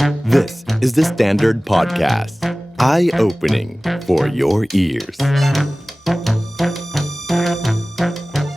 This is the Standard Podcast. Eye opening for your ears.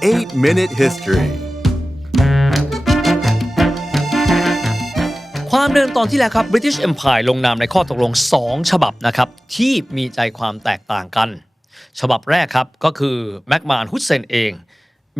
8 Minute History ความเดิมตอนที่แล้วครับ British Empire ลงนามในข้อตกลง 2 ฉบับนะครับ ที่มีใจความแตกต่างกัน ฉบับแรกครับก็คือแมกมานฮุสเซนเอง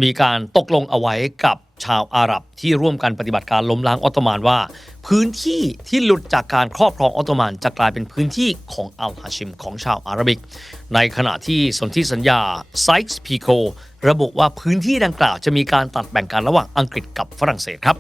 มีการตกลงเอาไว้กับชาวอาหรับที่ร่วมกันปฏิบัติการล้มล้างออตโตมันว่า พื้นที่ที่หลุดจากการครอบครองออตโตมันจะกลายเป็นพื้นที่ของอัลฮาชิมของชาวอาหรับิก ในขณะที่สนธิสัญญาไซส์พีโคระบุว่าพื้นที่ดังกล่าวจะมีการตัดแบ่งกันระหว่างอังกฤษกับฝรั่งเศสครับ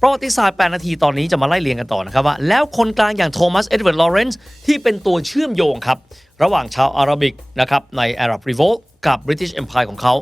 ประวัติศาสตร์ 8 นาทีตอนนี้จะมาไล่เรียงกันต่อนะครับว่า แล้วคนกลางอย่างโทมัส เอ็ดเวิร์ด ลอเรนซ์ที่เป็นตัวเชื่อมโยงครับ ระหว่างชาวอาหรับิกนะครับใน Arab Revolt กับ British Empire ของเขา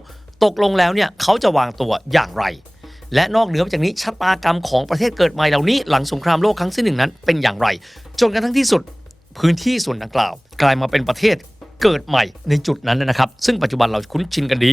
ตกลงแล้วเนี่ยเขาจะวางตัวอย่างไร และนอกเหนือจากนี้ชะตากรรมของประเทศเกิดใหม่เหล่านี้หลังสงครามโลกครั้งที่หนึ่งนั้นเป็นอย่างไร จนกระทั่งที่สุดพื้นที่ส่วนดังกล่าว กลายมาเป็นประเทศเกิดใหม่ในจุดนั้นนะครับ ซึ่งปัจจุบันเราคุ้นชินกันดี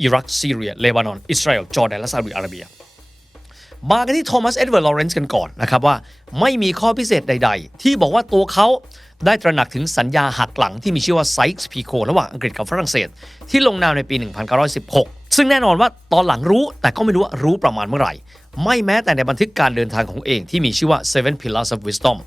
อิรักซีเรีย เลบานอน อิสราเอล จอร์แดน และซาอุดิอาระเบีย มากันที่โทมัส เอ็ดเวิร์ด ลอเรนซ์กันก่อนนะครับว่า ไม่มีข้อพิเศษใด ๆ ที่บอกว่าตัวเขา ได้ตระหนักถึงสัญญาหักหลังที่มีชื่อว่าไซส์พีโคระหว่างอังกฤษกับฝรั่งเศส ที่ลงนามในปี 1916 ซึ่งแน่นอนว่าตอนหลังรู้แต่ก็ไม่รู้ว่ารู้ประมาณเมื่อไหร่ ไม่แม้แต่ในบันทึกการเดินทางของเองที่มีชื่อว่า Seven Pillars of Wisdom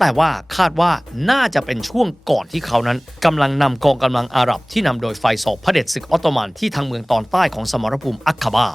แต่ว่าคาดว่าน่าจะเป็นช่วงก่อนที่เขานั้นกำลังนำกองกำลังอาหรับที่นำโดยไฟสอบพระเด็จศึกออตโตมันที่ทางเมืองตอนใต้ของสมรภูมิอัคคาบา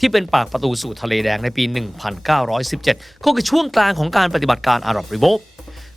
ที่เป็นปากประตูสู่ทะเลแดงในปี 1917 ก็คือช่วงกลางของการปฏิบัติการอาหรับรีโว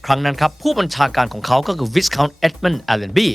ครั้งนั้นครับผู้บัญชาการของเขาก็คือวิสคาวน์เอ็ดมันด์แอลเลนบี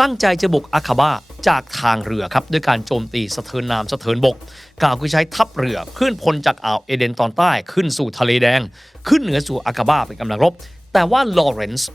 ตั้งใจจะบุกอาคาบาจากทางเรือครับด้วยการโจมตีสะเทินน้ำสะเทินบกกล่าวคือใช้ทัพเรือขึ้นพลจากอ่าวเอเดนตอนใต้ขึ้นสู่ทะเลแดง ขึ้นเหนือสู่อาคาบาเป็นกำลังรบ แต่ว่าลอเรนซ์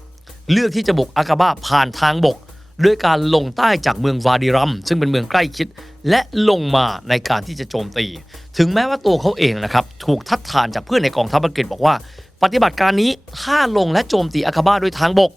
เลือกที่จะบุกอาคาบาผ่านทางบก ด้วยการลงใต้จากเมืองวาดิรัม ซึ่งเป็นเมืองใกล้ชิด และลงมาในการที่จะโจมตี ถึงแม้ว่าตัวเขาเองนะครับถูกทัดทานจากเพื่อนในกองทัพอังกฤษบอกว่า ปฏิบัติการนี้ถ้าลงและโจมตีอาคาบาด้วยทางบก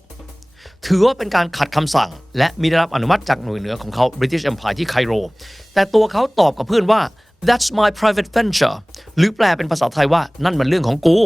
ถือว่าเป็นการขัดคำสั่ง และมีได้รับอนุมัติจากหน่วยเหนือของเขา British Empire ที่ไคโร แต่ตัวเขาตอบกับเพื่อนว่า that's my private venture หรือแปลเป็นภาษาไทยว่านั่นมันเรื่องของกู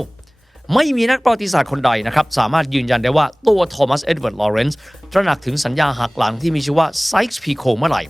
ไม่มีนักประวัติศาสตร์คนใดนะครับสามารถยืนยันได้ว่าตัวโทมัสเอ็ดเวิร์ดลอเรนซ์ตระหนักถึงสัญญาหักหลังที่มีชื่อว่าไซส์พีโคเมื่อไหร่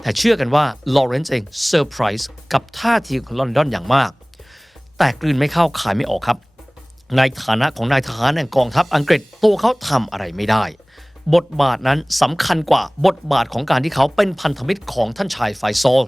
แต่เชื่อกันว่าลอเรนซ์เองเซอร์ไพรส์กับท่าทีของลอนดอนอย่างมาก แต่กลืนไม่เข้าขายไม่ออกครับ ในฐานะของนายทหารแห่งกองทัพอังกฤษตัวเขาทำอะไรไม่ได้ บทบาทนั้นสำคัญกว่าบทบาทของการที่เขาเป็นพันธมิตรของท่านชายไฟซอล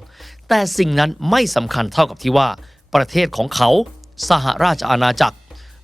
แต่สิ่งนั้นไม่สำคัญเท่ากับที่ว่าประเทศของเขา สหราชอาณาจักร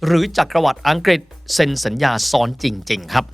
หรือจักรวรรดิอังกฤษเซ็นสัญญาซ้อนจริง ๆ ครับ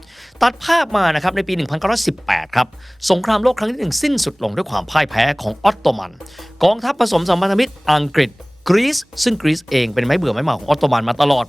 ตัดภาพมานะครับในปี 1918 ครับ สงครามโลกครั้งที่หนึ่งสิ้นสุดลงด้วยความพ่ายแพ้ของออตโตมัน กองทัพผสมสัมพันธมิตรอังกฤษกรีซซึ่งกรีซเองเป็นไม้เบื่อไม้เมาของออตโตมันมาตลอด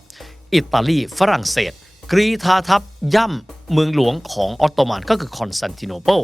อิตาลีฝรั่งเศส กรีธาทัพย่ำเมืองหลวงของออตโตมันก็คือคอนสแตนติโนเปิล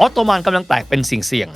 ออตโตมันกำลังแตกเป็นสิ่งเสี่ยง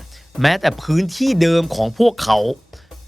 แม้แต่พื้นที่เดิมของพวกเขา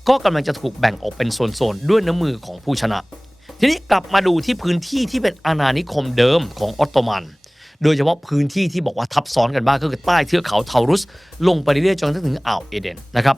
ก็กำลังจะถูกแบ่งออกเป็นโซนๆด้วยน้ำมือของผู้ชนะ ทีนี้กลับมาดูที่พื้นที่ที่เป็นอาณานิคมเดิมของออตโตมัน โดยเฉพาะพื้นที่ที่บอกว่าทับซ้อนกันบ้างก็คือใต้เทือกเขาเทารุส ลงไปเรื่อยๆจนถึงอ่าวเอเดนนะครับ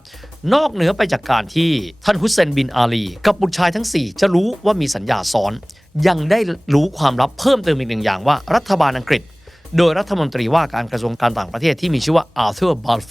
นอกเหนือไปจากการที่ท่านฮุสเซนบินอาลี กับบุตรชายทั้ง 4 จะรู้ว่ามีสัญญาซ้อน ยังได้รู้ความลับเพิ่มเติมอีกหนึ่งอย่างว่ารัฐบาลอังกฤษโดยรัฐมนตรีว่าการกระทรวงการต่างประเทศที่มีชื่อว่าอาร์เธอร์บาลโฟ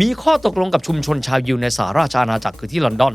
มีข้อตกลงกับชุมชนชาวยิวในสหราชอาณาจักรคือที่ลอนดอน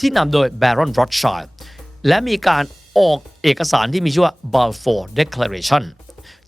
ที่นำโดยแบรอนรอดชัย และมีการออกเอกสารที่มีชื่อว่า Balfour Declaration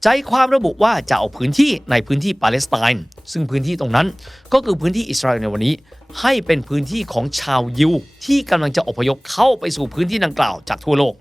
ใจความระบุว่าจะเอาพื้นที่ในพื้นที่ปาเลสไตน์ซึ่งพื้นที่ตรงนั้นก็คือพื้นที่อิสราเอลในวันนี้ ให้เป็นพื้นที่ของชาวยิวที่กำลังจะอพยพเข้าไปสู่พื้นที่ดังกล่าวจากทั่วโลก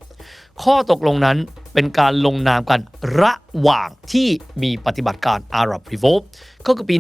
ข้อตกลงนั้นเป็นการลงนามกันระหว่างที่มีปฏิบัติการอารับรีโวลก็คือปี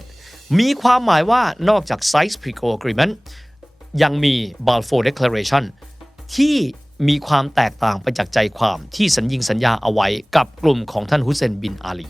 1917 มีความหมายว่านอกจาก Sykes Picot Agreement ยังมี Balfour Declaration ที่มีความแตกต่างไปจากใจความที่สัญญิงสัญญาเอาไว้กับกลุ่มของท่านฮุเซนบินอาลี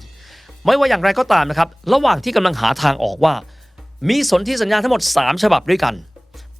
ไม่ว่าอย่างไรก็ตามนะครับ ระหว่างที่กำลังหาทางออกว่า มีสนธิสัญญาทั้งหมด 3 ฉบับด้วยกัน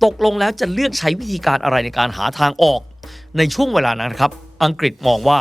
ตกลงแล้วจะเลือกใช้วิธีการอะไรในการหาทางออก ในช่วงเวลานั้นครับ อังกฤษมองว่า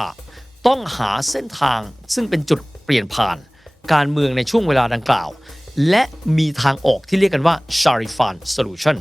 ต้องหาเส้นทางซึ่งเป็นจุดเปลี่ยนผ่าน การเมืองในช่วงเวลาดังกล่าว และมีทางออกที่เรียกกันว่า Sharifan Solution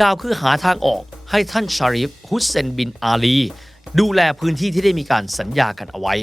กล่าวคือหาทางออกให้ท่านชาริฟฮุสเซนบินอาลี ดูแลพื้นที่ที่ได้มีการสัญญากันเอาไว้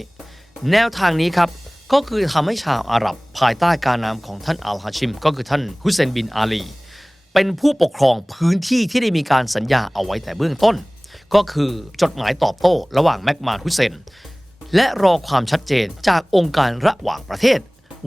แนวทางนี้ครับ ก็คือทำให้ชาวอาหรับภายใต้การนำของท่านอัลฮาชิม ก็คือท่านฮุสเซนบินอาลี เป็นผู้ปกครองพื้นที่ที่ได้มีการสัญญาเอาไว้แต่เบื้องต้น ก็คือจดหมายตอบโต้ระหว่างแมกมานฮุสเซนและรอความชัดเจนจากองค์การระหว่างประเทศ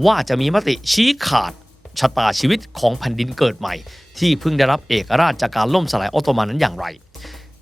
ว่าจะมีมติชี้ขาด ชะตาชีวิตของแผ่นดินเกิดใหม่ ที่เพิ่งได้รับเอกราชจากการล่มสลายออตโตมันนั้นอย่างไร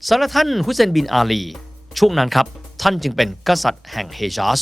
สำหรับท่านฮุเซนบินอาลี ช่วงนั้นครับ ท่านจึงเป็นกษัตริย์แห่งเฮจาส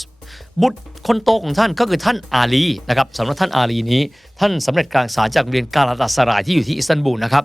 บุตรคนโตของท่านก็คือท่านอาลีนะครับสำหรับท่านอาลีนี้ ท่านสำเร็จการศึกษาจากโรงเรียนกาลาตาสรายที่อยู่ที่อิสตันบูลนะครับ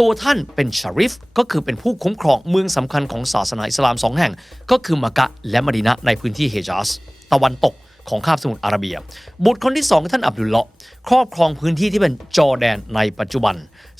ตัวท่านเป็นชาริฟก็คือเป็นผู้คุ้มครองเมืองสำคัญของศาสนาอิสลามสองแห่ง ก็คือมักกะและมดีนะในพื้นที่เฮจาสตะวันตก ของคาบสมุทรอาระเบีย บุตรคนที่สองคือท่านอับดุลเลาะห์ครอบครองพื้นที่ที่เป็นจอร์แดนในปัจจุบัน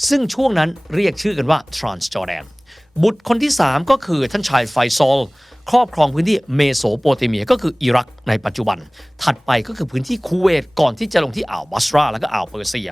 ซึ่งช่วงนั้นเรียกชื่อกันว่าทรานส์จอร์แดนบุตรคนที่ 3 ก็คือท่านชายไฟซอล ครอบครองพื้นที่เมโสโปเตเมียก็คืออิรักในปัจจุบัน ถัดไปก็คือพื้นที่คูเวตก่อนที่จะลงที่อ่าวบัสราแล้วก็อ่าวเปอร์เซีย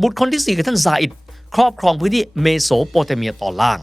บุตรคนที่ 4 คือท่านซาอิดครอบครองพื้นที่เมโสโปเตเมียตอนล่าง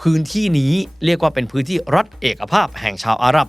พื้นที่นี้เรียกว่าเป็นพื้นที่รัฐเอกภาพแห่งชาวอาหรับ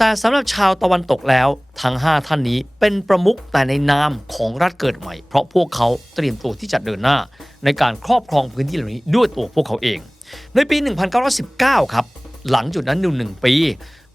แต่สำหรับชาวตะวันตกแล้ว ทั้ง 5 ท่านนี้เป็นประมุขแต่ในนามของรัฐเกิดใหม่ เพราะพวกเขาเตรียมตัวที่จะเดินหน้า ในการครอบครองพื้นที่เหล่านี้ด้วยตัวพวกเขาเอง ในปี 1919 ครับ หลังจุดนั้นอยู่หนึ่งปี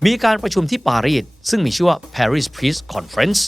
มีการประชุมที่ปารีสซึ่งมีชื่อว่า Paris Peace Conference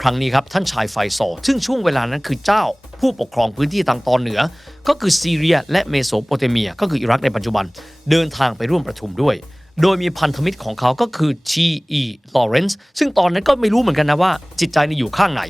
ครั้งนี้ครับท่านชายไฟซอซึ่งช่วงเวลานั้นคือเจ้าผู้ปกครองพื้นที่ทางตอนเหนือ ก็คือซีเรีย และเมโสโปเตเมีย ก็คืออิรักในปัจจุบัน เดินทางไปร่วมประชุมด้วย โดยมีพันธมิตรของเขาก็คือ T.E. Lawrence ซึ่งตอนนั้นก็ไม่รู้เหมือนกันนะว่าจิตใจนี่อยู่ข้างไหน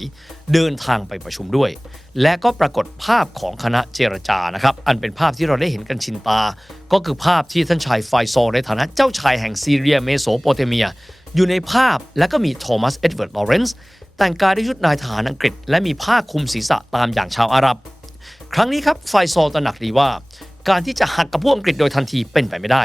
เดินทางไปประชุมด้วย และก็ปรากฏภาพของคณะเจรจานะครับ อันเป็นภาพที่เราได้เห็นกันชินตา ก็คือภาพที่ท่านชายไฟโซลในฐานะเจ้าชายแห่งซีเรียเมโสโปเตเมีย อยู่ในภาพและก็มีโทมัสเอ็ดเวิร์ดลอเรนซ์แต่งกายด้วยชุดนายทหารอังกฤษ และมีผ้าคลุมศีรษะตามอย่างชาวอาหรับ ครั้งนี้ครับไฟโซลตระหนักดีว่า การที่จะหักกับพวกอังกฤษโดยทันทีเป็นไปไม่ได้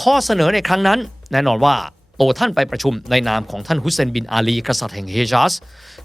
ข้อเสนอในครั้งนั้น แน่นอนว่าตัวท่านไปประชุมในนามของท่านฮุสเซนบินอาลีกษัตริย์แห่งเฮจาส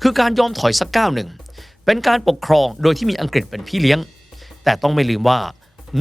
คือการยอมถอยสักก้าวหนึ่ง เป็นการปกครองโดยที่มีอังกฤษเป็นพี่เลี้ยง แต่ต้องไม่ลืมว่า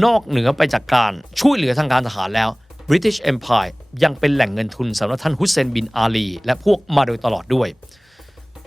นอกเหนือไปจากการช่วยเหลือทางการทหารแล้ว British Empire ยังเป็นแหล่งเงินทุนสำหรับท่านฮุสเซนบินอาลี และพวกมาโดยตลอดด้วย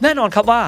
แน่นอนครับว่า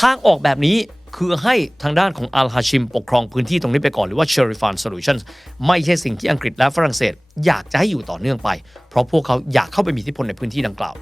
ทางออกแบบนี้คือให้ทางด้านของอัลฮาชิมปกครองพื้นที่ตรงนี้ไปก่อนหรือว่า s h e r i f a n Solutions ไม่ใช่สิ่งที่อังกฤษและฝรั่งเศส อยากจะให้อยู่ต่อเนื่องไป เพราะพวกเขาอยากเข้าไปมีอิทธิพลในพื้นที่ดังกล่าว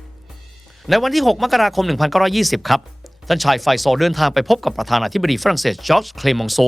ในวันที่ 6 มกราคม 1920 ครับท่านชายไฟโซเดินทางไปพบกับประธานาธิบดีฝรั่งเศสจอร์จเคลมองโซ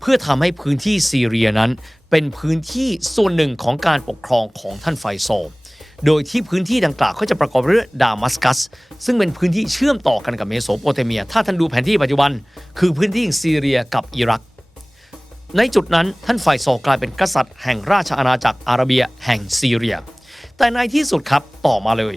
เพื่อทำให้พื้นที่ซีเรียนั้น เป็นพื้นที่ส่วนหนึ่งของการปกครองของท่านไฟโซ โดยที่พื้นที่ดังกล่าวก็จะประกอบด้วยดามัสกัส ซึ่งเป็นพื้นที่เชื่อมต่อกันกับเมโสโปเตเมีย ถ้าท่านดูแผนที่ปัจจุบัน คือพื้นที่ซีเรียกับอิรัก ในจุดนั้นท่านไฟโซกลายเป็นกษัตริย์แห่งราชอาณาจักรอาระเบียแห่งซีเรีย แต่ในที่สุดครับต่อมาเลย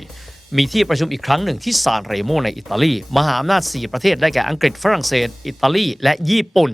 มีที่ประชุมอีกครั้งหนึ่งที่ซานเรโมในอิตาลี มหาอำนาจ 4 ประเทศได้แก่อังกฤษฝรั่งเศส อิตาลีและญี่ปุ่น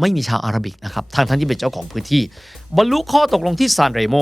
ไม่มีชาวอาหรับิกนะครับทางท่านที่เป็นเจ้าของพื้นที่ บรรลุข้อตกลงที่ซานเรโม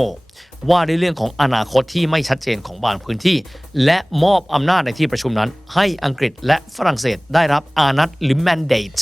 ว่าในเรื่องของอนาคตที่ไม่ชัดเจนของบางพื้นที่ และมอบอำนาจในที่ประชุมนั้น ให้อังกฤษและฝรั่งเศสได้รับอานัตหรือ mandate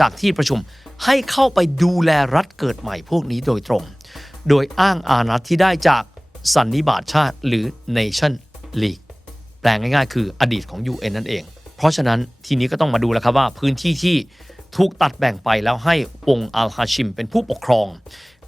จากที่ประชุม ให้เข้าไปดูแลรัฐเกิดใหม่พวกนี้โดยตรง โดยอ้างอานัตที่ได้จากสันนิบาตชาติหรือ Nation League แปลงง่ายๆ คืออดีตของ UN นั่นเอง เพราะฉะนั้นทีนี้ก็ต้องมาดูแล้วครับว่าพื้นที่ที่ถูกตัดแบ่งไปแล้วให้วงอัลฮาชิมเป็นผู้ปกครอง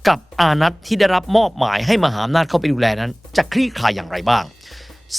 กับอานัตที่ได้รับมอบหมายให้มหาอำนาจเข้าไปดูแลนั้น จะคลี่คลายอย่างไรบ้าง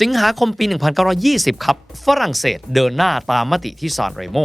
สิงหาคมปี 1920 ครับ ฝรั่งเศสเดินหน้าตามมติที่ซานเรโม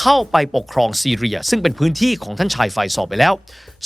เข้าไปปกครองซีเรีย ซึ่งเป็นพื้นที่ของท่านชายไฟสอบไปแล้ว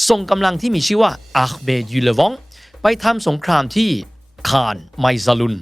ส่งกำลังที่มีชื่อว่าอาร์เบยูเลวองไปทำสงครามที่คานไมซาลุน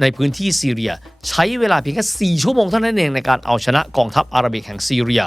ในพื้นที่ซีเรีย ใช้เวลาเพียงแค่ 4 ชั่วโมงเท่านั้นเองในการเอาชนะกองทัพอาหรับิกแห่งซีเรีย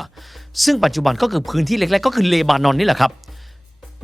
ซึ่งปัจจุบันก็คือพื้นที่เล็กๆ ก็คือเลบานอนนี่แหละครับ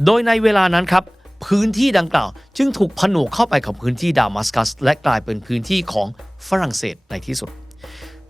โดยในเวลานั้นครับพื้นที่ดังกล่าว จึงถูกผนวกเข้าไปกับพื้นที่ดามัสกัส และกลายเป็นพื้นที่ของฝรั่งเศสในที่สุด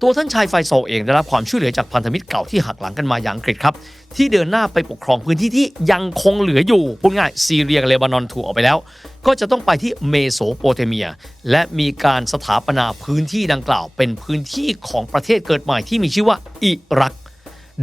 ตัวท่านชายไฟโซเองได้รับความช่วยเหลือจากพันธมิตรเก่าที่หักหลังกันมาอย่างอังกฤษครับ ที่เดินหน้าไปปกครองพื้นที่ที่ยังคงเหลืออยู่พูดง่ายซีเรียเลบานอนถูกออกไปแล้ว ก็จะต้องไปที่เมโสโปเตเมีย และมีการสถาปนาพื้นที่ดังกล่าว เป็นพื้นที่ของประเทศเกิดใหม่ที่มีชื่อว่าอิรัก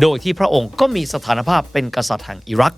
โดยที่พระองค์ก็มีสถานภาพเป็นกษัตริย์แห่งอิรัก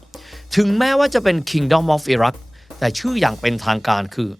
ถึงแม้ว่าจะเป็น Kingdom of Iraq แต่ชื่ออย่างเป็นทางการคือ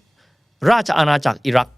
ราชอาณาจักรอิรัก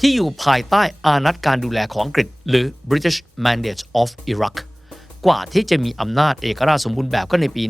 ที่อยู่ภายใต้อานัตการดูแลของอังกฤษ หรือ British Mandate of Iraq กว่าที่จะมีอำนาจเอกราชสมบูรณ์แบบก็ในปี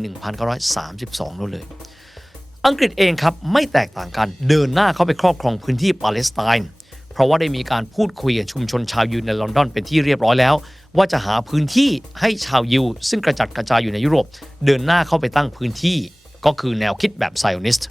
1932นั่นเลย อังกฤษเองครับไม่แตกต่างกันเดินหน้าเข้าไปครอบครองพื้นที่ปาเลสไตน์เพราะว่าได้มีการพูดคุยกับชุมชนชาวยิวในลอนดอนเป็นที่เรียบร้อยแล้ว ว่าจะหาพื้นที่ให้ชาวยิวซึ่งกระจัดกระจายอยู่ในยุโรป เดินหน้าเข้าไปตั้งพื้นที่ ก็คือแนวคิดแบบไซออนิสต์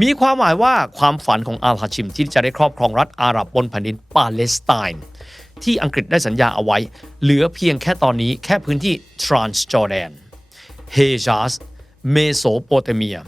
มีความหมายว่าความฝันของอัลฮาชิมที่จะได้ครอบครองรัฐอาหรับบนแผ่นดินปาเลสไตน์ที่อังกฤษได้สัญญาเอาไว้ เหลือเพียงแค่ตอนนี้แค่พื้นที่ทรานส์จอร์แดนเฮจัสเมโสโปเตเมีย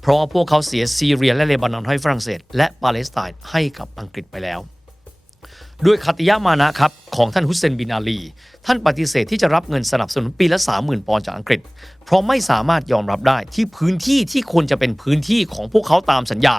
เพราะว่าพวกเขาเสียซีเรียและเลบานอนให้ฝรั่งเศส และปาเลสไตน์ให้กับอังกฤษไปแล้ว ด้วยคติยามานะครับของท่านฮุสเซนบินอาลี ท่านปฏิเสธที่จะรับเงินสนับสนุนปีละ 30,000 ปอนด์จากอังกฤษ เพราะไม่สามารถยอมรับได้ที่พื้นที่ที่ควรจะเป็นพื้นที่ของพวกเขาตามสัญญา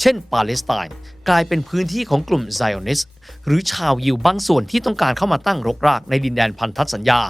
เช่นปาเลสไตน์กลายเป็นพื้นที่ของกลุ่มไซออนิสต์หรือชาวยิวบางส่วนที่ต้องการเข้ามาตั้งรกรากในดินแดนพันธสัญญา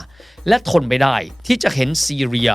และทนไม่ได้ที่จะเห็นซีเรีย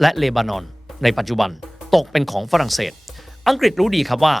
และเลบานอน ในปัจจุบันตกเป็นของฝรั่งเศส อังกฤษรู้ดีครับว่า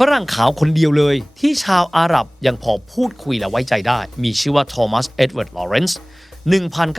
ฝรั่งขาวคนเดียวเลย ที่ชาวอาหรับยังพอพูดคุยและไว้ใจได้ มีชื่อว่าโทมัสเอ็ดเวิร์ดลอเรนซ์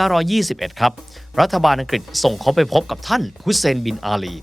1921 ครับ รัฐบาลอังกฤษส่งเขาไปพบกับท่านฮุสเซนบินอาลี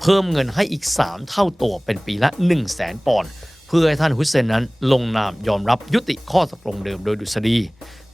เพิ่มเงินให้อีก 3 เท่าตัวเป็นปีละ 1 0 0 0 0แสนปอนด์เพื่อให้ท่านฮุสเซนนั้นลงนามยอมรับยุติข้อตกลงเดิมโดยดุษฎี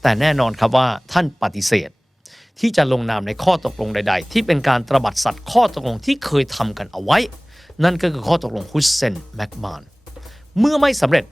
แต่แน่นอนครับว่าท่านปฏิเสธ ที่จะลงนามในข้อตกลงใด ๆ ที่เป็นการตระบัดสัตว์ข้อตกลงที่เคยทำกันเอาไว้ นั่นก็คือข้อตกลงฮุสเซนแมกมานเมื่อไม่สำเร็จ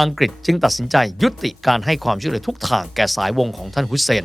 อังกฤษจึงตัดสินใจยุติการให้ความช่วยเหลือทุกทางแก่สายวงของท่านฮุสเซน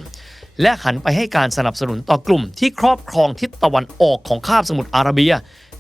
และหันไปให้การสนับสนุนต่อกลุ่มที่ครอบครองทิศตะวันออกของคาบสมุทรอาระเบีย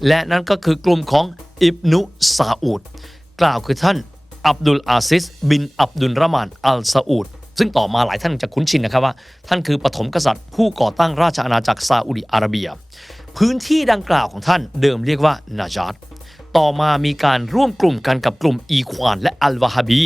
และนั่นก็คือกลุ่มของอิบนุซาอูดกล่าวคือท่านอับดุลอาซิส บินอับดุลรามานอัลซาอูดซึ่งต่อมาหลายท่านจะคุ้นชินนะครับว่า ท่านคือปฐมกษัตริย์ผู้ก่อตั้งราชอาณาจักรซาอุดิอาระเบีย พื้นที่ดังกล่าวของท่านเดิมเรียกว่านาจาดต่อมามีการร่วมกลุ่มกันกับกลุ่มอีควานและอัลวาฮาบี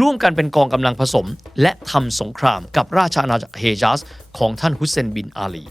ร่วมกันเป็นกองกำลังผสม และทำสงครามกับราชอาณาจักรเฮจาสของท่านฮุสเซนบินอาลี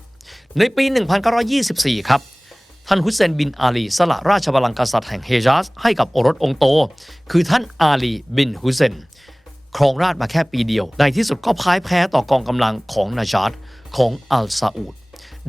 ในปี 1924 ครับ ท่านฮุสเซนบินอาลี สละราชบัลลังก์กษัตริย์แห่งเฮจาสให้กับโอรสองโต คือท่านอาลีบินฮุสเซนครองราชมาแค่ปีเดียว ในที่สุดก็พ่ายแพ้ต่อกองกำลังของนาจาดของอัลซาอูด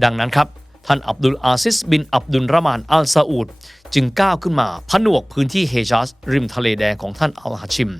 ดังนั้นครับ ท่านอับดุลอาซิสบินอับดุลรามานอัลซาอูดจึงก้าวขึ้นมาผนวกพื้นที่เฮจาสริมทะเลแดงของท่านอัลฮัชิม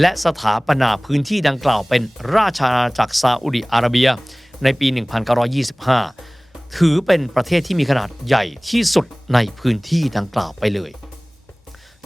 และสถาปนาพื้นที่ดังกล่าวเป็นราชอาณาจักรซาอุดิอาระเบีย ในปี 1925 ถือเป็นประเทศที่มีขนาดใหญ่ที่สุดในพื้นที่ดังกล่าวไปเลย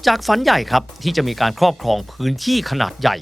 จากฝันใหญ่ครับที่จะมีการครอบครองพื้นที่ขนาดใหญ่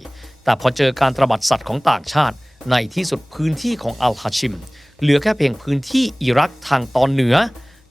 แต่พอเจอการตระบัดสัตว์ของต่างชาติในที่สุดพื้นที่ของอัลฮัชิม เหลือแค่เพียงพื้นที่อิรักทางตอนเหนือ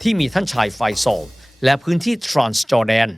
ที่มีท่านชายไฟซอลและพื้นที่ทรานส์จอร์แดน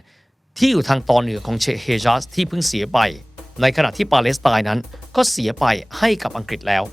ที่อยู่ทางตอนเหนือของเชเฮจาสที่เพิ่งเสียไป ในขณะที่ปาเลสไตน์นั้นก็เสียไปให้กับอังกฤษแล้ว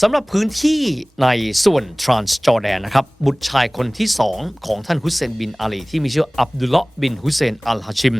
สำหรับพื้นที่ในส่วนทรานส์จอร์แดนนะครับบุตรชายคนที่สองของท่านฮุสเซนบินอาลีที่มีชื่ออับดุลเลาะบินฮุสเซนอัลฮาชิม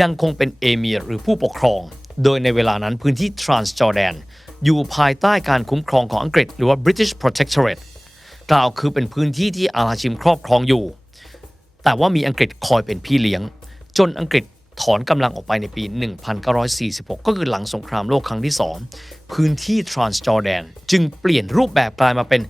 ยังคงเป็นเอเมียร์หรือผู้ปกครอง โดยในเวลานั้นพื้นที่ทรานส์จอร์แดน อยู่ภายใต้การคุ้มครองของอังกฤษ หรือว่า British Protectorate กล่าวคือเป็นพื้นที่ที่อัลฮาชิมครอบครองอยู่ แต่ว่ามีอังกฤษคอยเป็นพี่เลี้ยง จนอังกฤษถอนกำลังออกไปในปี 1946 ก็คือหลังสงครามโลกครั้งที่ 2 พื้นที่ทรานส์จอร์แดน จึงเปลี่ยนรูปแบบกลายมาเป็น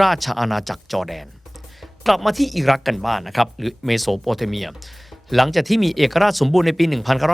ราชอาณาจักรจอร์แดน กลับมาที่อิรักกันบ้างนนะครับ หรือเมโสโปเตเมีย หลังจากที่มีเอกราชสมบูรณ์ในปี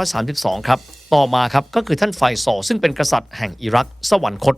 1932 ครับ ต่อมาครับก็คือท่านไฟซอลซึ่งเป็นกษัตริย์แห่งอิรัก สวรรคต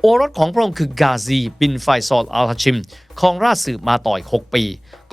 โอรสของพระองค์คือกาซี บินไฟซอลอัลฮชิมครองราชสืบมาต่อย6ปี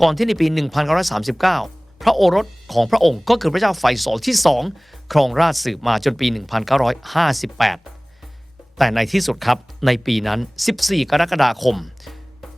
ก่อนที่ในปี 1939 พระโอรสของพระองค์ก็คือพระเจ้าไฟซอลที่ 2 ครองราชสืบมาจนปี 1958 แต่ในที่สุดครับในปีนั้น 14 กรกฎาคม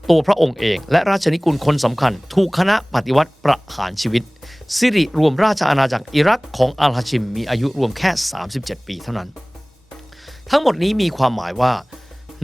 ตัวพระองค์เอง และราชนิกุลคนสำคัญ ถูกคณะปฏิวัติประหารชีวิต สิริรวมราชอาณาจักรอิรักของอัลฮาชิมมีอายุรวมแค่ 37 ปีเท่านั้น ทั้งหมดนี้มีความหมายว่า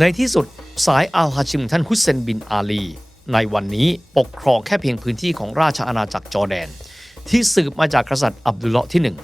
ในที่สุดสายอัลฮาชิมท่านฮุสเซนบินอาลี ในวันนี้ปกครองแค่เพียงพื้นที่ของราชอาณาจักรจอร์แดน ที่สืบมาจากกษัตริย์อับดุลเลาะห์ที่หนึ่ง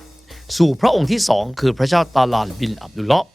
สู่พระองค์ที่สองคือพระเจ้าตาลาลบินอับดุลเลาะห์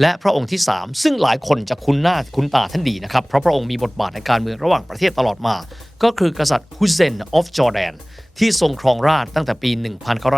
และพระองค์ที่ 3 ซึ่งหลายคนจะคุ้นหน้าคุ้นตาท่านดีนะครับ เพราะพระองค์มีบทบาทในการเมืองระหว่างประเทศตลอดมา ก็คือกษัตริย์ฮุเซนออฟจอร์แดนที่ทรงครองราชตั้งแต่ปี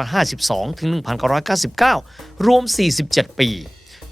1952 ถึง 1999 รวม 47 ปี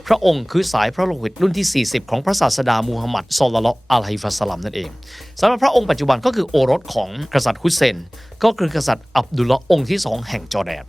พระองค์คือสายพระโลหิตรุ่นที่ 40 ของพระศาสดามูฮัมหมัดซอลลัลลอฮุอะลัยฮิวะสลลัมนั่นเองสำหรับพระองค์ปัจจุบันก็คือโอรสของกษัตริย์ฮุเซน ก็คือกษัตริย์อับดุลละองค์ที่ 2 แห่งจอร์แดน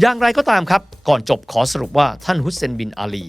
อย่างไรก็ตามครับ ก่อนจบขอสรุปว่าท่านฮุเซนบินอาลี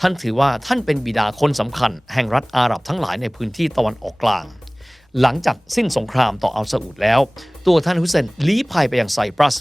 ท่านถือว่าท่านเป็นบิดาคนสำคัญ แห่งรัฐอาหรับทั้งหลายในพื้นที่ตะวันออกกลาง หลังจากสิ้นสงครามต่ออัลซาอุดแล้ว ตัวท่านฮุเซนลี้ภัยไปยังไซปรัส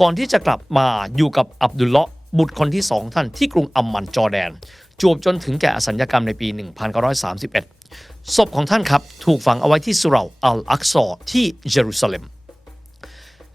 ก่อนที่จะกลับมาอยู่กับอับดุลเลาะห์บุตรคนที่สองท่านที่กรุงอัมมันจอร์แดน จวบจนถึงแก่อสัญญกรรมในปี 1931 ศพของท่านครับถูกฝังเอาไว้ที่สุเหราอัลอักซอที่เยรูซาเล็ม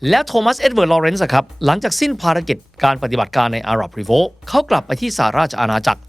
และโทมัสเอ็ดเวิร์ดลอเรนซ์ครับหลังจากสิ้นภารกิจการปฏิบัติการในอาหรับริโวเขากลับไปที่สหราชอาณาจักร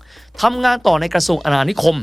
ทำงานต่อในกระทรวงอาณานิคม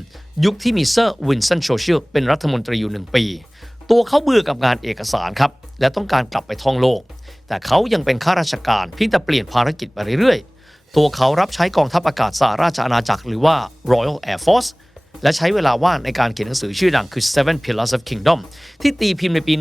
ยุคที่มีเซอร์วินสันโชเชียลเป็นรัฐมนตรีอยู่หนึ่งปี ตัวเขาเบื่อกับงานเอกสารครับ และต้องการกลับไปท่องโลก แต่เขายังเป็นข้าราชการเพียงแต่เปลี่ยนภารกิจไปเรื่อยๆ ตัวเขารับใช้กองทัพอากาศสหราชอาณาจักรหรือว่า Royal Air Force และใช้เวลาว่างในการเขียนหนังสือชื่อดังคือ Seven Pillars of Kingdom ที่ตีพิมพ์ในปี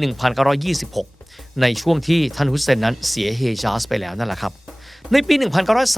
1926 ในช่วงที่ท่านฮุสเซนนั้นเสียเฮจาสไปแล้วนั่นแหละครับ ในปี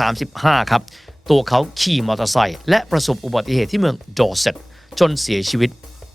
1935 ครับ ตัวเขาขี่มอเตอร์ไซค์และประสบอุบัติเหตุที่เมืองดอร์เซตจนเสียชีวิต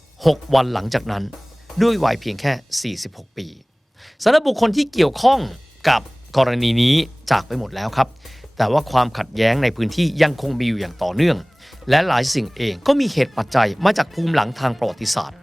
6 วันหลังจากนั้น ด้วยวัยเพียงแค่ 46 ปีสำหรับบุคคลที่เกี่ยวข้องกับกรณีนี้จากไปหมดแล้วครับ แต่ว่าความขัดแย้งในพื้นที่ยังคงมีอยู่อย่างต่อเนื่อง และหลายสิ่งเองก็มีเหตุปัจจัยมาจากภูมิหลังทางประวัติศาสตร์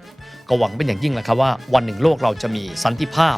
ก็หวังเป็นอย่างยิ่งแหละครับว่า วันหนึ่งโลกเราจะมีสันติภาพ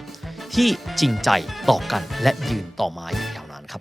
ที่จริงใจต่อกันและยืนต่อมาอย่างยาวนานครับ